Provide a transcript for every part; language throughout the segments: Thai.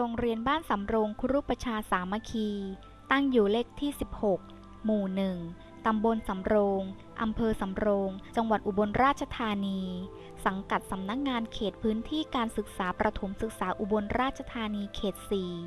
รงเรียนบ้านสำโรงครุประชาสามัคคี ตั้งอยู่เลขที่ 16 หมู่หนึ่งตำบลสำโรง อำเภอสำโรง จังหวัดอุบลราชธานี สังกัดสำนักงานเขตพื้นที่การศึกษาประถมศึกษาอุบลราชธานีเขต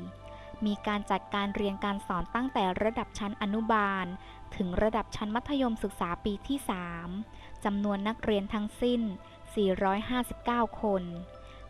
4 มีการจัดการเรียนการสอนตั้งแต่ระดับชั้นอนุบาล ถึงระดับชั้นมัธยมศึกษาปีที่ 3จำนวนนักเรียนทั้งสิ้น 459 คน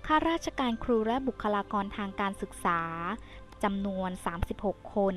ข้าราชการครูและบุคลากรทางการศึกษาจำนวน 36 คน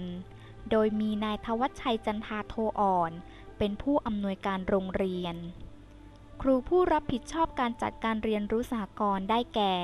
โดยมีนายทวัชชัยจันทาโทอ่อน เป็นผู้อำนวยการโรงเรียน ครูผู้รับผิดชอบการจัดการเรียนรู้สหกรณ์ได้แก่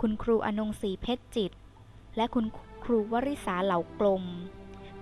คุณครูอนงศรีเพชรจิต และคุณครูวริษาเหล่ากลม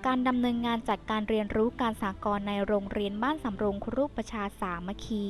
การดำเนินงานจัดการเรียนรู้การสหกรณ์ในโรงเรียนบ้านสำโรงครุประชาสามัคคี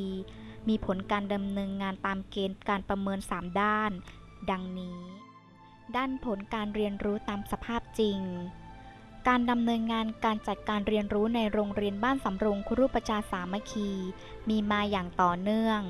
มีผลการดำเนินงานตามเกณฑ์การประเมิน 3 ด้าน ดังนี้ ด้านผลการเรียนรู้ตามสภาพจริง การดำเนินงานการจัดการเรียนรู้ในโรงเรียนบ้านสำโรงครุประชาสามัคคี มีมาอย่างต่อเนื่อง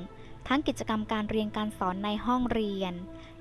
ทั้งกิจกรรมการเรียนการสอนในห้องเรียน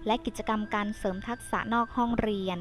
และกิจกรรมการเสริมทักษะนอกห้องเรียน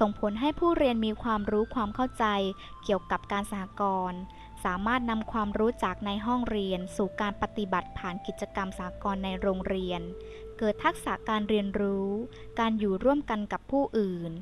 ส่งผลให้ผู้เรียนมีความรู้ความเข้าใจเกี่ยวกับการสหกรณ์ สามารถนำความรู้จากในห้องเรียน สู่การปฏิบัติผ่านกิจกรรมสากลในโรงเรียน เกิดทักษะการเรียนรู้ การอยู่ร่วมกันกับผู้อื่น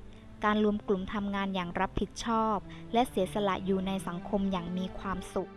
การรวมกลุ่มทำงานอย่างรับผิดชอบ และเสียสละอยู่ในสังคมอย่างมีความสุข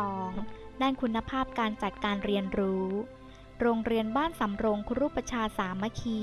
2. ด้านคุณภาพการจัดการเรียนรู้โรงเรียนบ้านสำโรงครุประชาสามัคคี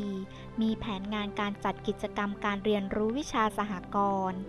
มีแผนงานการจัดกิจกรรมการเรียนรู้วิชาสหกรณ์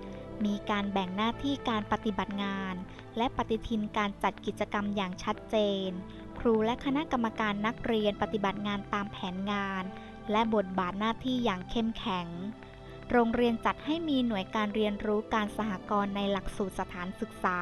มีการแบ่งหน้าที่การปฏิบัติงาน และปฏิทินการจัดกิจกรรมอย่างชัดเจน ครูและคณะกรรมการนักเรียนปฏิบัติงานตามแผนงาน และบทบาทหน้าที่อย่างเข้มแข็ง โรงเรียนจัดให้มีหน่วยการเรียนรู้การสหกรณ์ในหลักสูตรสถานศึกษา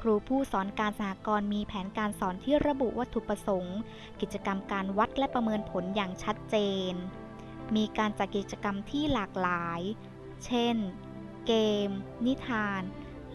ครูผู้สอนการสหกรณ์มีแผนการสอนที่ระบุวัตถุประสงค์ กิจกรรมการวัดและประเมินผลอย่างชัดเจน มีการจัดกิจกรรมที่หลากหลาย เช่น เกม นิทาน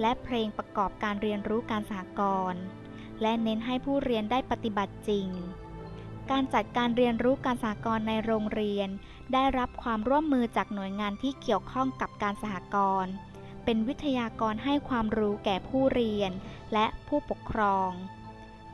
และเพลงประกอบการเรียนรู้การสหกรณ์และเน้นให้ผู้เรียนได้ปฏิบัติจริง การจัดการเรียนรู้การสหกรณ์ในโรงเรียน ได้รับความร่วมมือจากหน่วยงานที่เกี่ยวข้องกับการสหกรณ์เป็นวิทยากรให้ความรู้แก่ผู้เรียน และผู้ปกครอง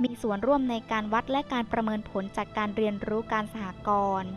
มีส่วนร่วมในการวัดและการประเมินผลจากการเรียนรู้การสหกรณ์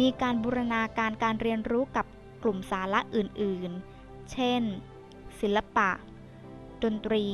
มีการบูรณาการการเรียนรู้กับกลุ่มสาระอื่น ๆ เช่น ศิลปะ ดนตรี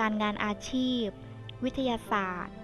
การงานอาชีพ วิทยาศาสตร์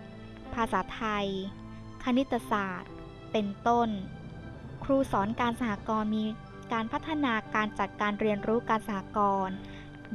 ภาษาไทย คณิตศาสตร์ เป็นต้น ครูสอนการสหกรณ์มีการพัฒนาการจัดการเรียนรู้การสหกรณ์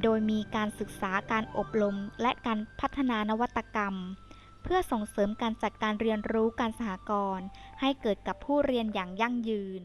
โดยมีการศึกษาการอบรมและการพัฒนานวัตกรรม เพื่อส่งเสริมการจัดการเรียนรู้การสหกรณ์ให้เกิดกับผู้เรียนอย่างยั่งยืน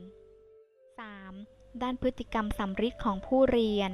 3. ด้านพฤติกรรมสำริดของผู้เรียน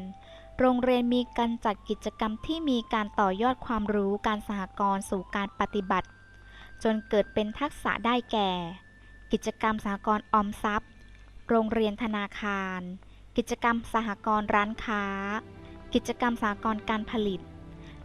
โรงเรียนมีการจัดกิจกรรมที่มีการต่อยอดความรู้การสหกรณ์สู่การปฏิบัติ จนเกิดเป็นทักษะได้แก่ กิจกรรมสหกรณ์ออมทรัพย์ โรงเรียนธนาคาร กิจกรรมสหกรณ์ร้านค้า กิจกรรมสหกรณ์การผลิต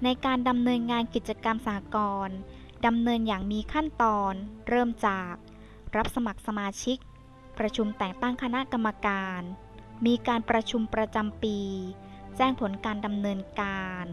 ในการดำเนินงานกิจกรรมสหกรณ์ดำเนินอย่างมีขั้นตอน เริ่มจาก รับสมัครสมาชิก ประชุมแต่งตั้งคณะกรรมการ มีการประชุมประจำปี แจ้งผลการดำเนินการ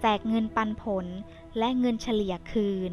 แจกเงินปันผลและเงินเฉลี่ยคืน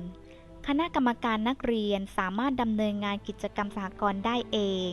คณะกรรมการนักเรียนสามารถดำเนินงานกิจกรรมสหกรณ์ได้เอง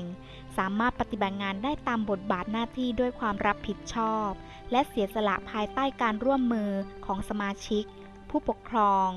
สามารถปฏิบัติงานได้ตามบทบาทหน้าที่ด้วยความรับผิดชอบ และเสียสละภายใต้การร่วมมือของสมาชิก ผู้ปกครอง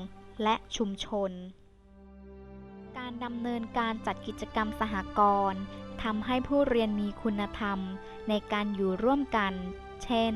และชุมชน การดำเนินการจัดกิจกรรมสหกรณ์ ทำให้ผู้เรียนมีคุณธรรมในการอยู่ร่วมกัน เช่น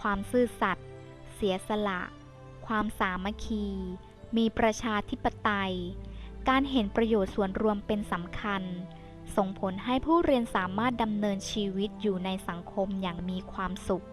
ความซื่อสัตย์ เสียสละ ความสามัคคี มีประชาธิปไตย การเห็นประโยชน์ส่วนรวมเป็นสำคัญ ส่งผลให้ผู้เรียนสามารถดำเนินชีวิตอยู่ในสังคมอย่างมีความสุข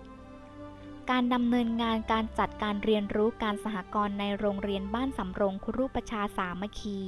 การดำเนินงานการจัดการเรียนรู้การสหกรณ์ในโรงเรียนบ้านสำโรงครุประชาสามัคคี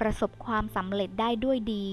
ประสบความสำเร็จได้ด้วยดี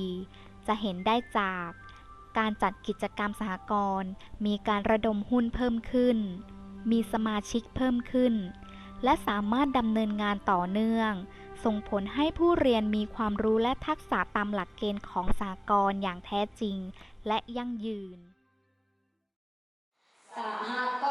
จะเห็นได้จากการจัดกิจกรรมสหกรณ์มีการระดมหุ้นเพิ่มขึ้น มีสมาชิกเพิ่มขึ้น และสามารถดำเนินงานต่อเนื่อง ส่งผลให้ผู้เรียนมีความรู้และทักษะตามหลักเกณฑ์ของสากลอย่างแท้จริงและยั่งยืนสหก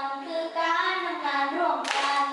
รณ์คือการทำงานร่วมกัน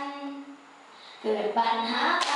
เกิดปัญหา